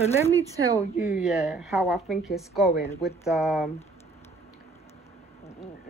So let me tell you, yeah, how I think it's going with um.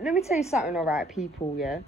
Let me tell you something, alright, people, yeah.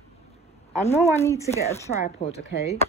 I know I need to get a tripod, okay?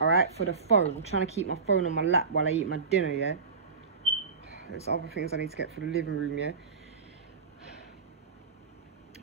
Alright, for the phone. I'm trying to keep my phone on my lap while I eat my dinner, yeah? There's other things I need to get for the living room, yeah?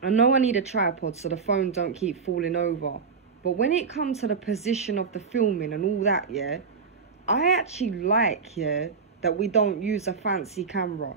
I know I need a tripod so the phone don't keep falling over. But when it comes to the position of the filming and all that, yeah, I actually like, yeah, that we don't use a fancy camera.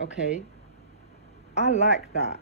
Okay? I like that.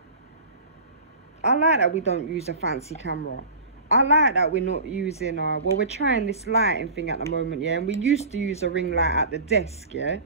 I like that we don't use a fancy camera. I like that we're not using our, well, we're trying this lighting thing at the moment, yeah, and we used to use a ring light at the desk, yeah.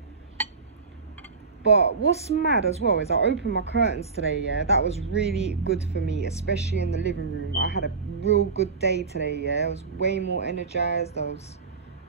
But what's mad as well is I opened my curtains today, yeah. That was really good for me, especially in the living room. I had a real good day today, yeah. I was way more energized. I was,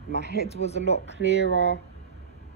my head was a lot clearer,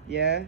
yeah.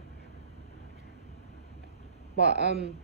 But, um,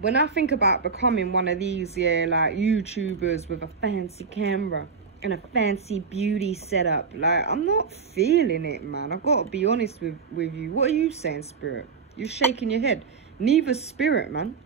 when I think about becoming one of these, yeah, like YouTubers with a fancy camera, and a fancy beauty setup. Like, I'm not feeling it, man. I've got to be honest with, with you. What are you saying, Spirit? You're shaking your head. Neither Spirit, man.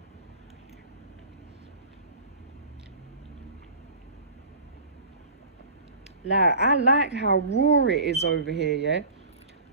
Like, I like how raw it is over here, yeah?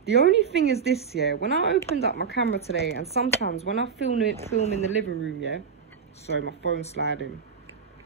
The only thing is this, yeah? When I opened up my camera today, and sometimes when I film it, film in the living room, yeah? Sorry, my phone's sliding.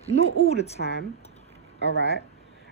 Not all the time, alright?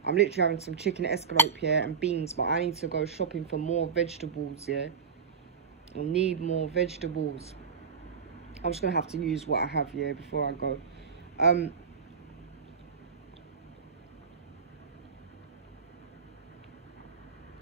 I'm literally having some chicken escalope here and beans, but I need to go shopping for more vegetables, yeah? I need more vegetables. I'm just going to have to use what I have here before I go. Um,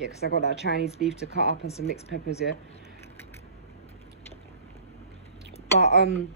yeah, because I got that Chinese beef to cut up and some mixed peppers, yeah? But, um,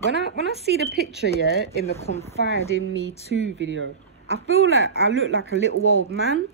when I, when I see the picture, yeah, in the Confide in Me 2 video, I feel like I look like a little old man.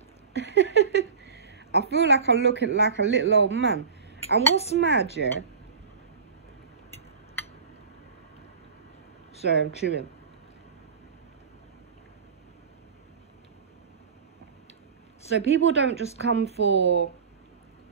I feel like I look like a little old man. And what's mad, yeah? Sorry, I'm chewing. So people don't just come for...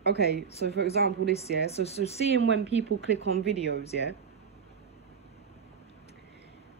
Okay, so for example this, yeah? So, so seeing when people click on videos, yeah?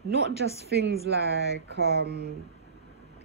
not just things like um,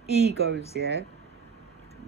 egos, yeah.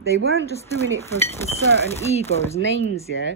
They weren't just doing it for, for certain egos, names, yeah.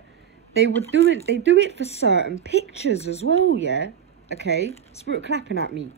They were doing, they do it for certain pictures as well, yeah. Okay, spirit clapping at me.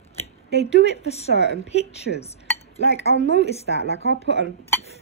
They do it for certain pictures. Like I'll notice that. Like I'll put a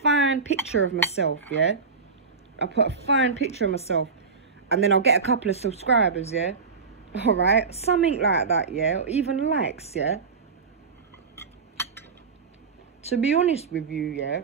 fine picture of myself, yeah. I'll put a fine picture of myself, and then I'll get a couple of subscribers, yeah. All right, something like that, yeah. Or even likes, yeah to be honest with you, yeah,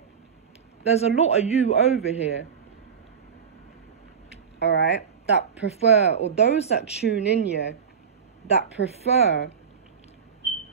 there's a lot of you over here, alright, that prefer, or those that tune in, yeah, that prefer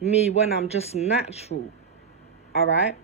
me when I'm just natural, alright?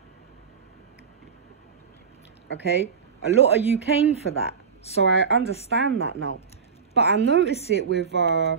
Okay? A lot of you came for that, so I understand that now. But I notice it with, uh,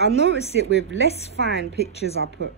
I notice it with less fine pictures I put,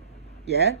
yeah?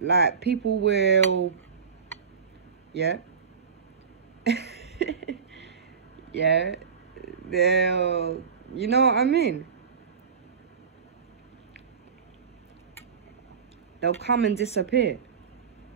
Like, people will... Yeah? yeah? They'll... You know what I mean? They'll come and disappear.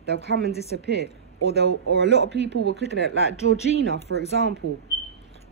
They'll come and disappear. Or they'll... Or a lot of people were clicking it. Like, Georgina, for example.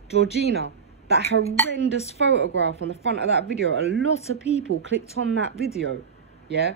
Georgina that horrendous photograph on the front of that video a lot of people clicked on that video yeah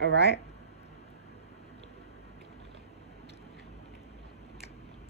all right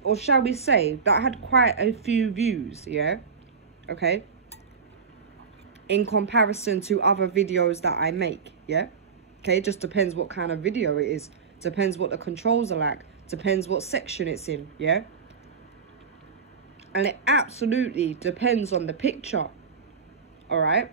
or shall we say, that had quite a few views, yeah? Okay? In comparison to other videos that I make, yeah? Okay, it just depends what kind of video it is. Depends what the controls are like. Depends what section it's in, yeah? And it absolutely depends on the picture, alright?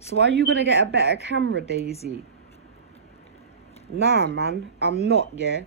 So are you going to get a better camera, Daisy? Nah, man, I'm not, yeah?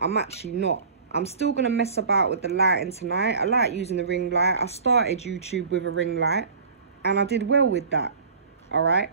I'm actually not. I'm still going to mess about with the lighting tonight. I like using the ring light. I started YouTube with a ring light. And I did well with that. Alright?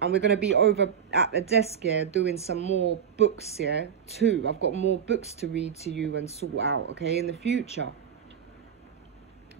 And we're gonna be over at the desk here doing some more books here too. I've got more books to read to you and sort out, okay, in the future.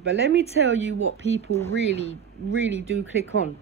But let me tell you what people really, really do click on.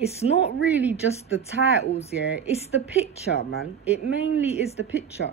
It's not really just the titles, yeah. It's the picture, man. It mainly is the picture.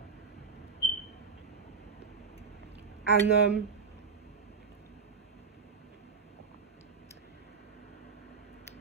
And um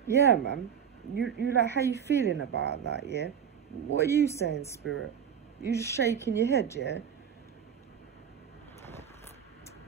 Yeah, man. You you like how you feeling about that, yeah? What are you saying, Spirit? You just shaking your head, yeah?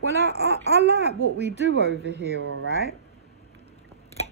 Well, I, I, I like what we do over here, alright?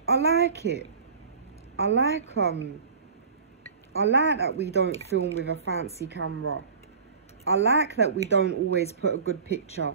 I like it. I like, um, I like that we don't film with a fancy camera. I like that we don't always put a good picture.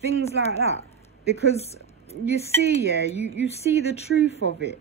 Things like that. Because you see, yeah, you, you see the truth of it.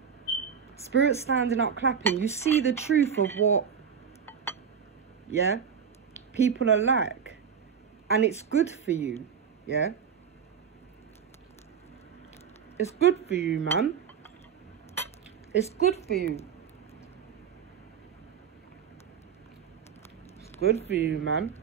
Spirit standing up clapping. You see the truth of what, yeah, people are like. And it's good for you, yeah. It's good for you, man. It's good for you. It's good for you, man.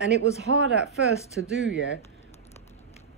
And it was hard at first to do, yeah.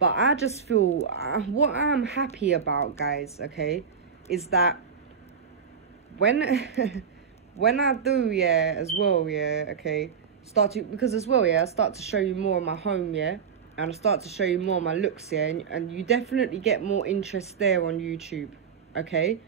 But I just feel uh, what I'm happy about, guys, okay, is that when when I do, yeah, as well, yeah, okay, start to because as well, yeah, I start to show you more of my home, yeah, and I start to show you more of my looks, yeah, and, and you definitely get more interest there on YouTube, okay.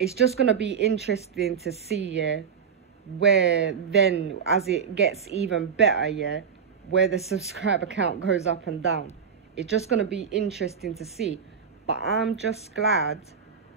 It's just gonna be interesting to see, yeah, where then as it gets even better, yeah where the subscriber count goes up and down. It's just going to be interesting to see. But I'm just glad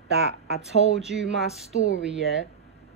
that I told you my story, yeah,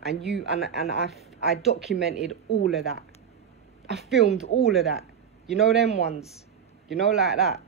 and you and and I I documented all of that. I filmed all of that. You know them ones. You know like that.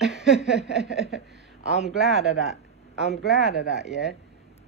I'm glad of that. I'm glad of that, yeah.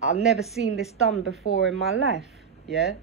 I've never seen this done before in my life, yeah.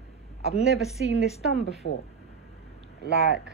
I've never seen this done before. Like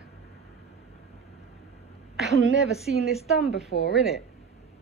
I've never seen this done before, innit?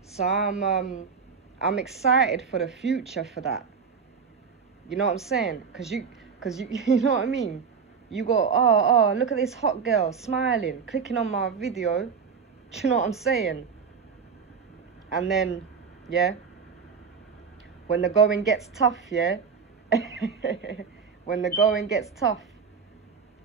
So I'm um I'm excited for the future for that. You know what I'm saying? Cause you cause you you know what I mean? You go, oh oh look at this hot girl smiling, clicking on my video. Do you know what I'm saying? And then, yeah. When the going gets tough, yeah. when the going gets tough,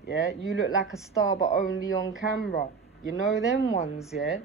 yeah, you look like a star but only on camera. You know them ones, yeah?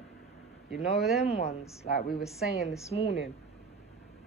You know them ones, like we were saying this morning.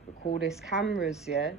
We call this cameras, yeah?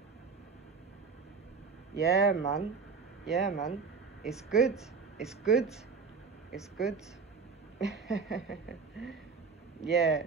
Yeah, man. Yeah, man. It's good. It's good. It's good. yeah.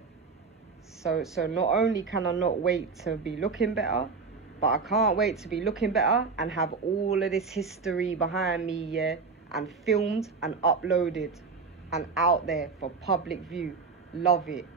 So so not only can I not wait to be looking better, but I can't wait to be looking better and have all of this history behind me, yeah, and filmed and uploaded and out there for public view. Love it.